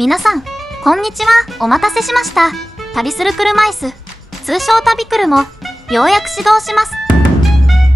皆さん、こんにちは。お待たせしました。旅する車椅子、通称旅くるも、ようやく始動します。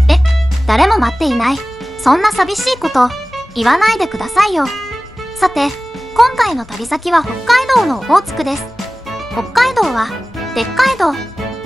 え、誰も待っていない。そんな寂しいこと、言わないでくださいよ。さて、今回の旅先は北海道のオホーツクです。北海道は、でっかい道。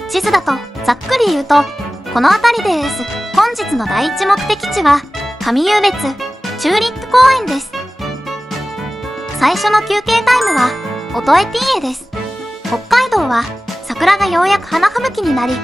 地図だと、ざっくり言うと、この辺りです。本日の第一目的地は、上湧別、チューリップ公園です。最初の休憩タイムは、音江ティーエです。北海道は、桜がようやく花吹雪になり、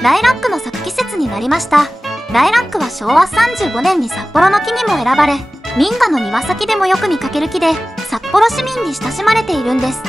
ライラックの咲く季節になりました。ライラックは昭和35年に札幌の木にも選ばれ、民家の庭先でもよく見かける木で、札幌市民に親しまれているんです。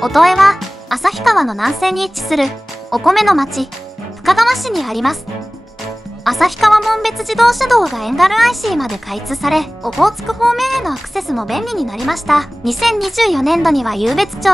音江は、旭川の南西に位置する、お米の町、深川市にあります。旭川門別自動車道がエンガル IC まで開通され、オホーツク方面へのアクセスも便利になりました。2024年度には湧別町、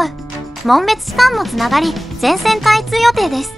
門別市間もつながり、全線開通予定です。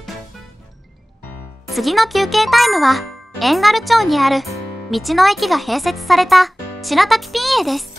次の休憩タイムは、エンガル町にある、道の駅が併設された、白滝ピンエです。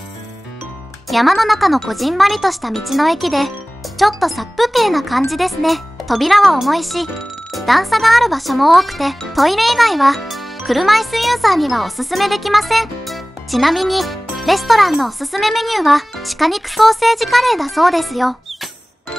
山の中のこじんまりとした道の駅で、ちょっと殺風景な感じですね。扉は重いし、段差がある場所も多くて、トイレ以外は、車椅子ユーザーにはおすすめできません。ちなみに、レストランのおすすめメニューは、鹿肉ソーセージカレーだそうですよ。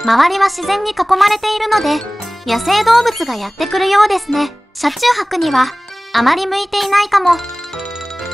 周りは自然に囲まれているので、野生動物がやってくるようですね。車中泊には、あまり向いていないかも。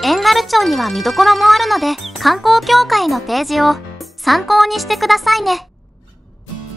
エンガル町には見どころもあるので、観光協会のページを参考にしてくださいね。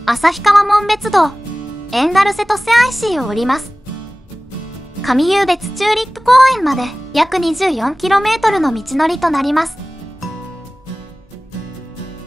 旭川門別道、エンガル瀬戸瀬 IC を降ります。上湧別チューリップ公園まで約 24km の道のりとなります。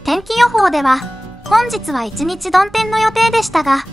天気予報では、本日は一日曇天の予定でしたが、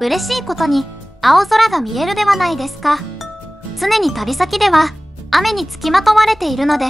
嬉しいことに青空が見えるではないですか。常に旅先では雨につきまとわれているので、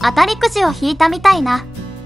当たりくじを引いたみたいな、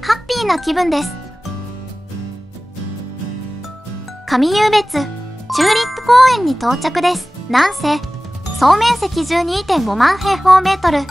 ハッピーな気分です。上湧別、チューリップ公園に到着です。なんせ、総面積12.5万平方メートル、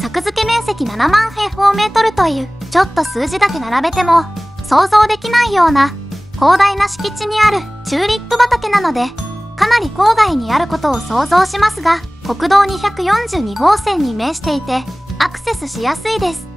作付け面積7万平方メートルという、ちょっと数字だけ並べても、想像できないような、広大な敷地にあるチューリップ畑なので、かなり郊外にあることを想像しますが、国道242号線に面していて、アクセスしやすいです。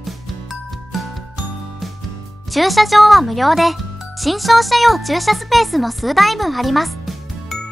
駐車場は無料で、身障者用駐車スペースも数台分あります。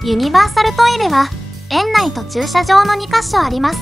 ユニバーサルトイレは、園内と駐車場の2カ所あります。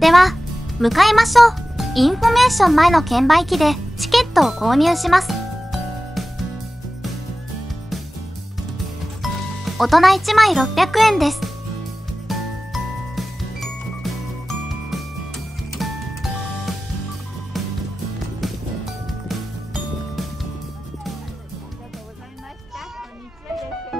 では、向かいましょう。インフォメーション前の券売機でチケットを購入します。大人1枚600円です。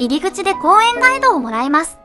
入り口で公園ガイドをもらいます。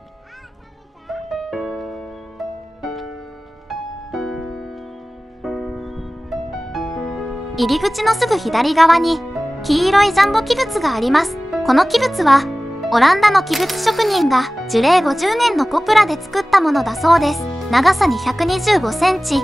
入り口のすぐ左側に黄色いジャンボ器物があります。この器物はオランダの器物職人が樹齢50年のポプラで作ったものだそうです。長さ225センチ、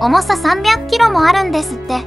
重さ300キロもあるんですって。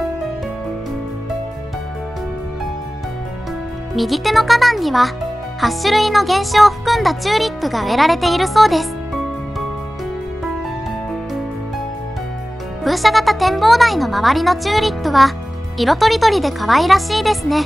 右手の花壇には8種類の原種を含んだチューリップが植えられているそうです。風車型展望台の周りのチューリップは色とりどりで可愛らしいですね。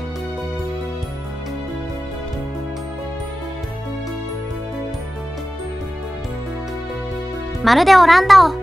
まるでオランダを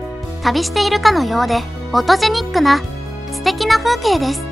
旅しているかのようでフォトジェニックな素敵な風景です。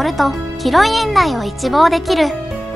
登ると広い園内を一望できる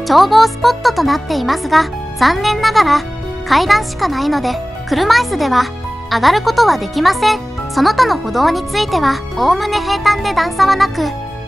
眺望スポットとなっていますが残念ながら階段しかないので車椅子では上がることはできませんその他の歩道についてはおおむね平坦で段差はなく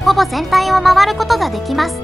ほぼ全体を回ることができます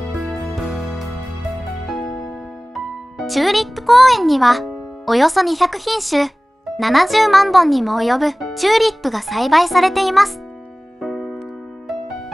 チューリップ公園にはおよそ200品種、70万本にも及ぶチューリップが栽培されています。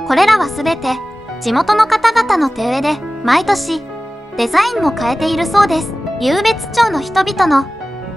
これらはすべて地元の方々の手植えで毎年デザインも変えているそうです。湧別町の人々の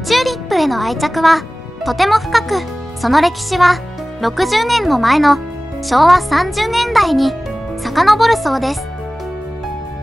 チューリップへの愛着はとても深く、その歴史は60年も前の昭和30年代に遡るそうです。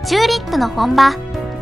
チューリップの本場、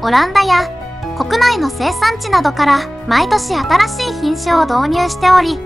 オランダや国内の生産地などから毎年新しい品種を導入しており、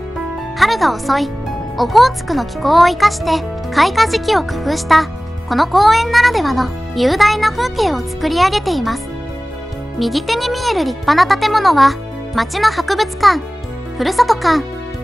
春が遅いオホーツクの気候を生かして開花時期を工夫したこの公園ならではの雄大な風景を作り上げています。右手に見える立派な建物は町の博物館、ふるさと館、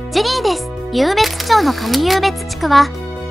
ジェリーです。湧別町の上湧別地区は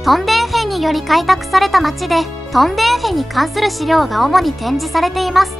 トンデンフェにより開拓された町でトンデンフェに関する資料が主に展示されています。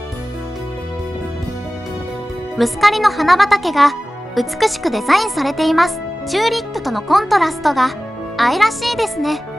ムスカリの花畑が美しくデザインされています。チューリップとのコントラストが愛らしいですね。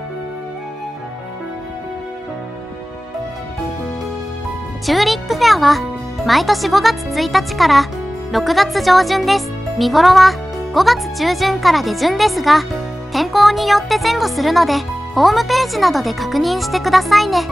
チューリップフェアは毎年5月1日から6月上旬です。見頃は5月中旬から下旬ですが、天候によって前後するので、ホームページなどで確認してくださいね。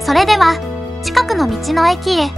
それでは、近くの道の駅へ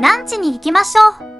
ランチに行きましょう。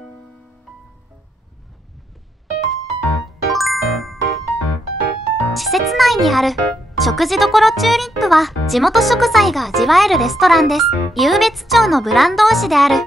施設内にある食事処チューリップは地元食材が味わえるレストランです。湧別町のブランド牛である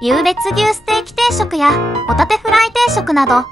湧別牛ステーキ定食やホタテフライ定食など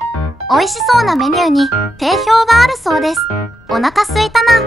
美味しそうなメニューに定評があるそうです。お腹すいたな。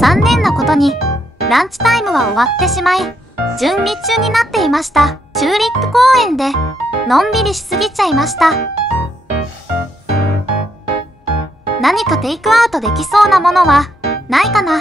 残念なことにランチタイムは終わってしまい準備中になっていました。チューリップ公園で。のんびりしすぎちゃいました。何かテイクアウトできそうなものはないかな？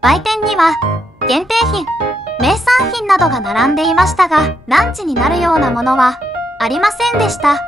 売店には限定品名産品などが並んでいましたがランチになるようなものはありませんでした。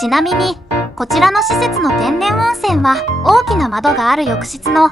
ちなみにこちらの施設の天然温泉は大きな窓がある浴室の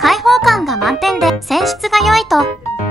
開放感が満点で泉質が良いと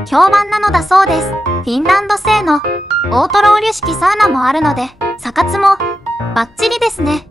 評判なのだそうです。フィンランド製のオートロウリュ式サウナもあるので、サ活もバッチリですね。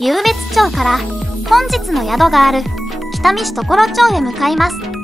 湧別町から本日の宿がある北見市所町へ向かいます。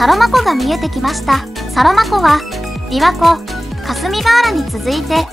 サロマ湖が見えてきました。サロマ湖は琵琶湖霞ヶ原に続いて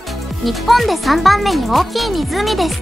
日本で3番目に大きい湖です。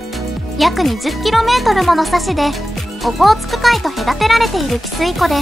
約 20km もの差しでオホーツク海と隔てられている汽水湖で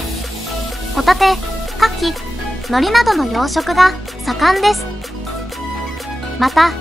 ホタテカキ海苔などの養殖が盛んです。また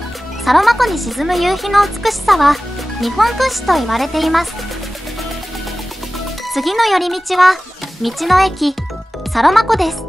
サロマ湖に沈む夕日の美しさは日本屈指と言われています。次の寄り道は道の駅。サロマ湖です。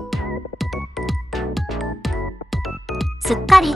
すっかり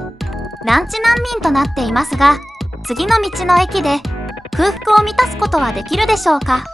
ランチ難民となっていますが次の道の駅で空腹を満たすことはできるでしょうか？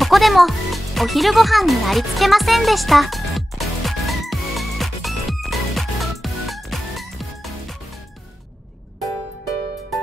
ここでもお昼ご飯にありつけませんでした。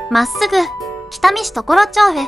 まっすぐ北見市常呂町へ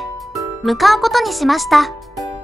向かうことにしました。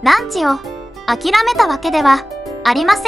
ランチを諦めたわけではありません。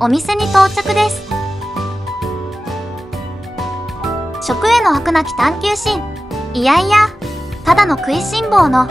お店に到着です。食への飽くなき探求心。いやいや、ただの食いしん坊の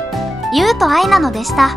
優と愛なのでした。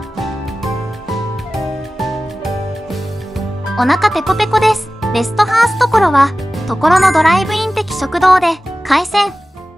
お腹ペコペコです。レストハウスところはところのドライブイン的食堂で海鮮、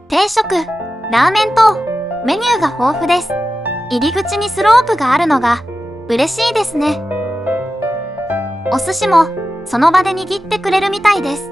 定食、ラーメン等メニューが豊富です。入り口にスロープがあるのが嬉しいですね。お寿司もその場で握ってくれるみたいです。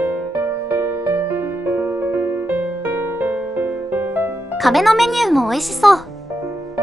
壁のメニューも美味しそう。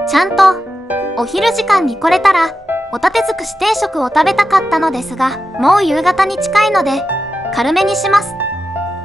ちゃんとお昼時間に来れたらホタテ尽くし定食を食べたかったのですが、もう夕方に近いので、軽めにします。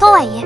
とはいえ、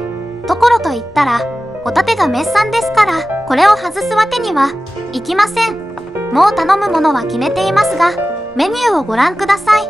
ところと言ったら、ホタテが滅産ですから、これを外すわけにはいきません。もう頼むものは決めていますが、メニューをご覧ください。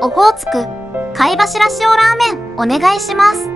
オホーツク、貝柱塩ラーメン、お願いします。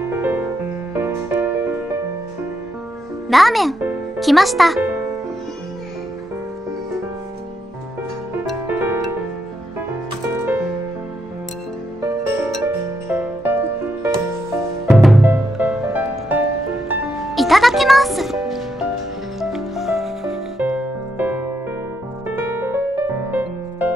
ラーメン、来ました。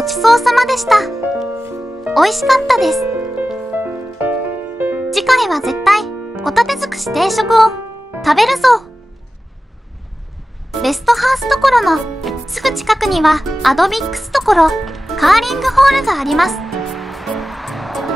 ごちそうさまでした。美味しかったです。次回は絶対、ホタテ尽くし定食を食べるぞ。レストハウスところのすぐ近くにはアドビックスところカーリングホールがあります。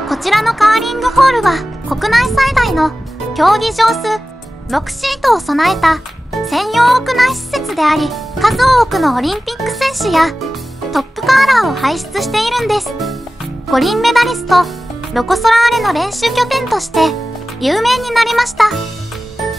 こちらのカーリングホールは国内最大の競技場数6シートを備えた専用屋内施設であり数多くのオリンピック選手やラーを輩出しているんです。五輪メダリストロコ・ソラーレの練習拠点として有名になりました。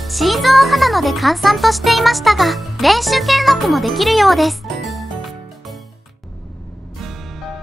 シーズンオフなので閑散としていましたが練習見学もできるようです。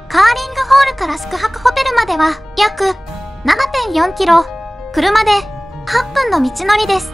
カーリングホールから宿泊ホテルまでは約7.4キロ車で8分の道のりです。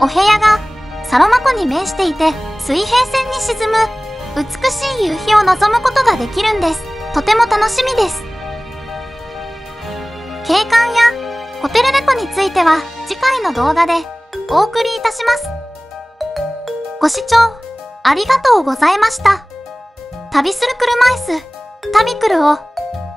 お部屋がサロマ湖に面していて水平線に沈む美しい夕日を望むことができるんです。とても楽しみです。景観やホテルレポについては次回の動画でお送りいたします。ご視聴ありがとうございました。旅する車椅子旅くるを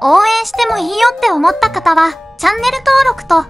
応援してもいいよって思った方はチャンネル登録と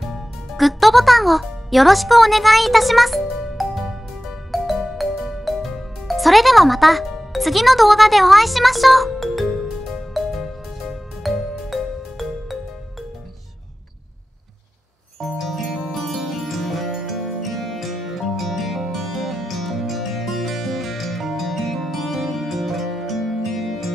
グッドボタンをよろしくお願いいたします。それではまた。次の動画でお会いしましょう。